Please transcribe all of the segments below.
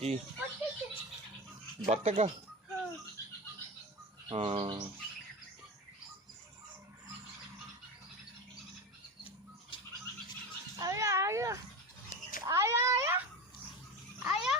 ਕੀ? ਬੱਤਕ ਹਾਂ। ਹਾਂ ਆਇਆ। ਆਇਆ ਆਇਆ। ਆਇਆ।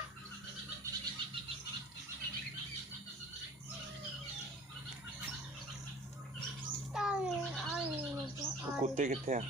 ਆਇਆ ਉਹ ਕੁੱਤੇ ਕਿੱਥੇ ਆ?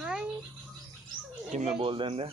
ਹਾਈ ਕਿਵੇਂ ਬੋਲਦੇ ਹੁੰਦੇ ਆ?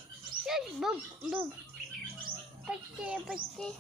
ਬੁੱਬ ਬੁੱਬ। ਬੱਚੇ ਬੱਚੇ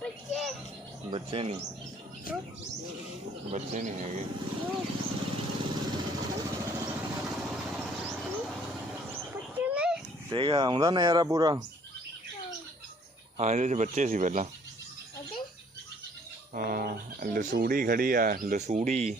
ਬੱਚੇ। ਬੱਚੇ ਨਹੀਂ। ਬੱਚੇ ਨਹੀਂ ਹੈਗੇ। ਠੀਕ ਆ ਆਉਂਦਾ ਨਜ਼ਾਰਾ ਪੂਰਾ। ਹਾਂ ਇਹਦੇ ਚ ਬੱਚੇ ਸੀ ਪਹਿਲਾਂ। ਹਾਂ ਲਸੂੜੀ ਖੜੀ ਆ ਲਸੂੜੀ।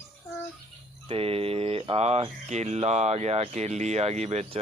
ਤੇ ਆ ਕੇਲਾ ਆ ਗਿਆ ਕੇਲੀ ਆ ਗਈ ਵਿੱਚ।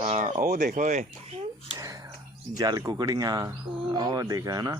ਹਾਂ ਉਹ ਦੇਖੋ ਏ ਜਲ ਕੁਕੜੀਆਂ ਉਹ ਦੇਖ ਨਾ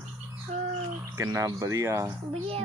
ਹਾਂ ਕਿੰਨਾ ਵਧੀਆ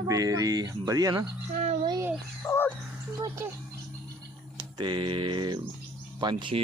ਬੇਰੀ ਵਧੀਆ ਨਾ? ਤੇ ਪੰਛੀ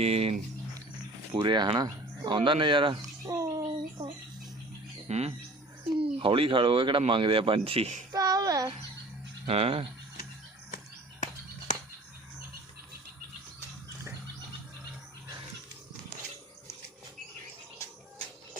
ਪੂਰੇ ਹਨਾ? ਆਉਂਦਾ ਨਜ਼ਾਰਾ? ਹੂੰ? ਹੌਲੀ ਖੜੋ ਇਹ ਕਿਹੜਾ ਮੰਗਦੇ ਆ ਪੰਛੀ? ਹਾਂ?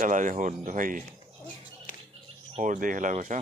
ਚਲ ਜਾ ਹੋਰ ਦਿਖਾਈ। ਹੋਰ ਦੇਖ ਲੈ ਕੁਛ।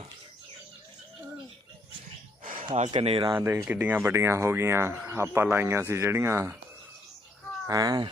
ਆ ਕਨੇਰਾਂ ਦੇ ਕਿੱਡੀਆਂ ਵੱਡੀਆਂ ਹੋ ਗਈਆਂ ਆਪਾਂ ਲਾਈਆਂ ਸੀ ਜਿਹੜੀਆਂ। ਹੈਂ?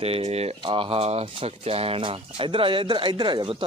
ਤੇ ਆਹ ਸਕਚੈਨ ਆ। ਇੱਧਰ ਆ ਜਾ ਇੱਧਰ ਇੱਧਰ ਆ ਜਾ ਪੁੱਤ।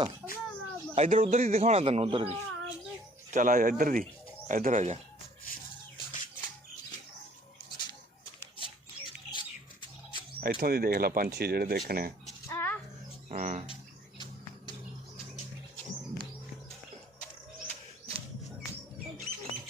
ਇੱਧਰ ਉਧਰ ਹੀ ਦਿਖਾਉਣਾ ਤੈਨੂੰ ਉਧਰ ਦੀ। ਚਲ ਆ ਜਾ ਇੱਧਰ ਦੀ ਇੱਧਰ ਆ ਜਾ। ਇੱਥੋਂ ਦੀ ਦੇਖ ਲੈ ਪੰਛੀ ਜਿਹੜੇ ਦੇਖਣੇ ਆ। ਹਾਂ।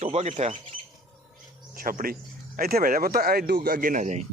ਟੋਪਾ ਕਿੱਥੇ ਆ? ਛਪੜੀ। ਇੱਥੇ ਬਹਿ ਜਾ ਪੁੱਤ ਇਦੂ ਅੱਗੇ ਨਾ ਜਾਈ।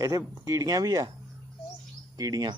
ਇੱਥੇ ਕੀੜੀਆਂ ਵੀ ਆ? ਕੀੜੀਆਂ।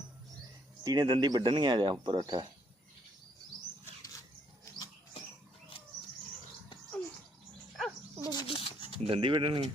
ਕੀੜੇ ਦੰਦੀ ਵੱਢਣੀਆਂ ਜਾ ਉੱਪਰ ਉੱਠ ਦੰਦੀ ਦੰਦੀ ਵੱਢਣੀਆਂ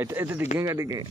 ਇੱਥੇ ਇੱਥੇ ਡਿੱਗੇਗਾ ਡਿੱਗੇ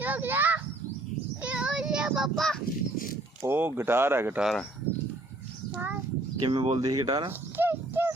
ਚੁੱਕ ਜਾ ਇਹ ਲਿਆ ਪਾਪਾ ਉਹ ਗਿਟਾਰ ਆ ਗਿਟਾਰ ਹਾਂ ਕਿਵੇਂ ਬੋਲਦੀ ਸੀ ਗਿਟਾਰ ਕੀ ਕੀ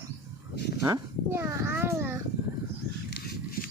ਹਾਂ ਨਾ ਆਣਾ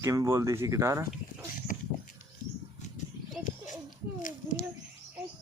ਕਿਵੇਂ ਬੋਲਦੀ ਸੀ ਗਿਟਾਰ ਇੱਕ ਇੱਕ ਇੱਕ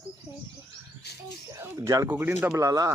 ਇੱਕ ਜਲ ਕੁਕੜੀ ਨੂੰ ਤਾਂ ਬੁਲਾ ਲਾ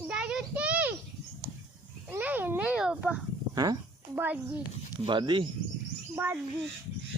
ਦਾਦੂ ਤੀ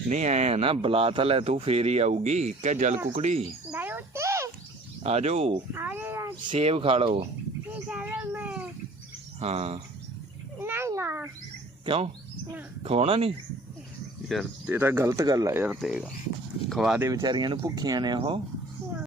ਨਹੀਂ ਆਇਆ ਨਾ ਬੁਲਾ ਤਾਂ ਲੈ ਤੂੰ ਫੇਰ ਹੀ ਆਊਗੀ। ਕਿ ਜਲ ਕੁਕੜੀ। ਆ ਜਾਓ ਸੇਬ ਖਾ ਲਓ। ਹਾਂ। ਨਹੀਂ ਨਾ। ਕਿਉਂ? ਖਵਾਉਣਾ ਨਹੀਂ? ਯਾਰ ਇਹ ਤਾਂ ਗਲਤ ਗੱਲ ਆ ਯਾਰ ਤੇ ਖਵਾ ਦੇ ਵਿਚਾਰੀਆਂ ਨੂੰ ਭੁੱਖੀਆਂ ਨੇ ਉਹ।